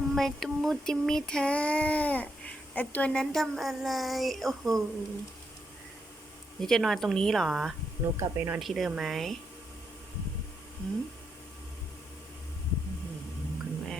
ทำไมตุมูติมิแท้ไอตัวนั้นทำอะไร โอ้โหหนูจะนอนตรงนี้เหรอ หนูกลับไปนอนที่เดิมไหมหืมอื้อหือคุณแม่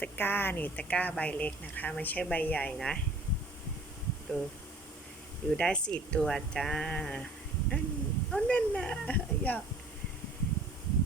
ตะกร้านี่ตะกร้าใบเล็กนะคะ ไม่ใช่ใบใหญ่นะ ดู อยู่ได้สี่ตัวจ้าอันเอานั่นนะอยาก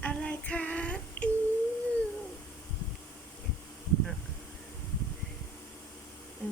อะไรคะอะอื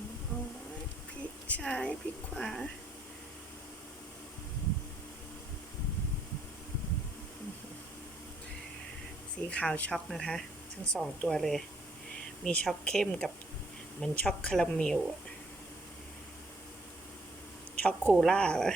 มโอ้ยพิกซ้ายพิกขวาสีขาวช็อกนะคะ ทั้งสองตัวเลย มีช็อกเข้มกับเหมือนช็อกคาราเมลช็อกโคล่าเหรอ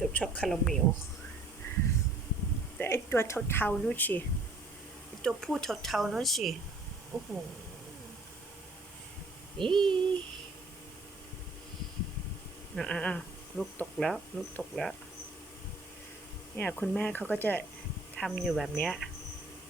กับช็อกคาราเมล แต่ไอตัวเทาๆนู้นสิไอตัวผู้เทาๆนู้นสิโอ้โหอีอะอะอะลูกตกแล้ว ลูกตกแล้ว เนี่ยคุณแม่เขาก็จะทำอยู่แบบเนี้ย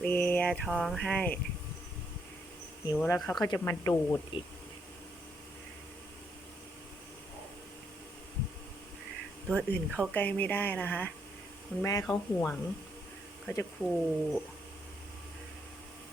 เลียท้องให้หิวแล้วเขาก็จะมาดูดอีก ตัวอื่นเข้าใกล้ไม่ได้นะคะ คุณแม่เขาห่วง เขาจะคู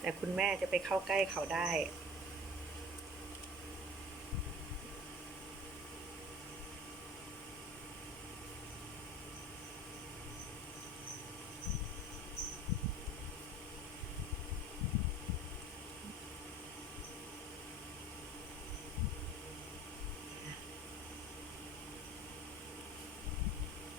แต่คุณแม่จะไปเข้าใกล้เขาได้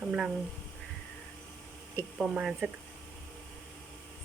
กำลัง อีกประมาณสัก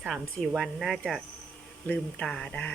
สามสี่วันน่าจะลืมตาได้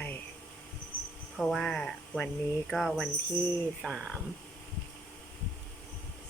เพราะว่าวันนี้ก็วันที่สาม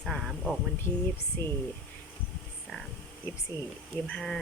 สามออกวันที่ยี่สี่สามยี่สี่ยี่ห้า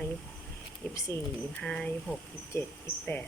ยี่สี่ยี่ห้ายี่หกยี่เจ็ดยี่แปด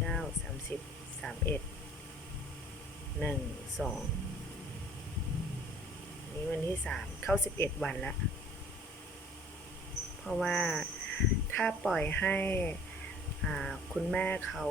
เก้าสามสิบสามเอ็ดหนึ่งสองนี่วันที่สามเข้าสิบเอ็ดวันละ เพราะว่าถ้าปล่อยให้คุณแม่เขา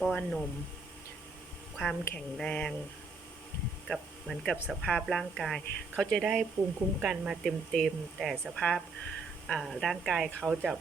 ป้อนนม ความแข็งแรงกับเหมือนกับสภาพร่างกาย เขาจะได้ภูมิคุ้มกันมาเต็มๆ แต่สภาพร่างกายเขาจะ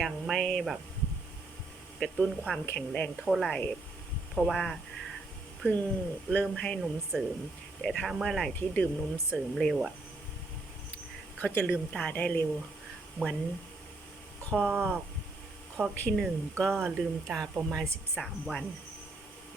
ยังไม่แบบกระตุ้นความแข็งแรงเท่าไหร่ เพราะว่าเพิ่งเริ่มให้นมเสริม แต่ถ้าเมื่อไหร่ที่ดื่มนมเสริมเร็วอะ เขาจะลืมตาได้เร็ว เหมือนข้อข้อที่หนึ่งก็ลืมตาประมาณ 13 วัน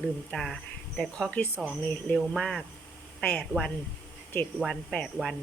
ลืมตา แต่ข้อที่สองนี่เร็วมาก 8 วัน 7 วัน 8 วัน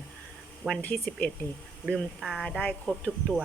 วันที่ 11 นี่ ลืมตาได้ครบทุกตัว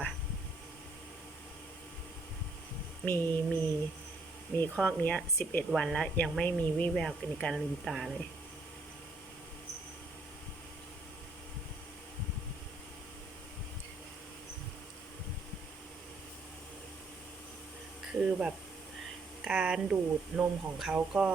มีมีมีข้อเนี้ย 11 วันแล้ว ยังไม่มีวี่แววในการลืมตาเลย คือแบบการดูดนมของเขาก็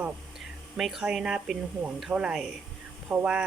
ไม่ค่อยน่าเป็นห่วงเท่าไหร่ เพราะว่า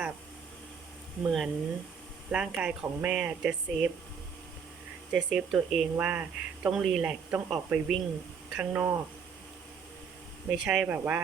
เหมือนร่างกายของแม่จะเซฟ จะเซฟตัวเองว่าต้องรีแลกต้องออกไปวิ่งข้างนอก ไม่ใช่แบบว่า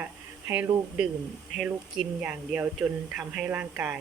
ให้ลูกดื่ม ให้ลูกกินอย่างเดียวจนทำให้ร่างกาย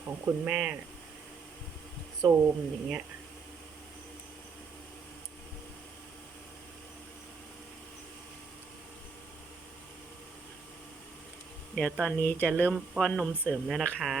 ของคุณแม่โทมอย่างเงี้ย เดี๋ยวตอนนี้จะเริ่มป้อนนมเสริมแล้วนะคะ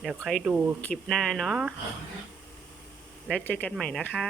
เดี๋ยวค่อยดูคลิปหน้าเนาะแล้วเจอกันใหม่นะคะ